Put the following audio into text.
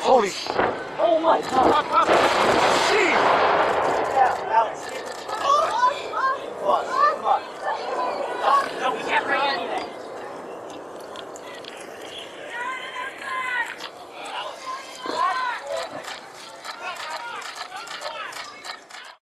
Holy Oh my god! Shit! Yeah, Alex. Oh, oh, oh. Come on, come on.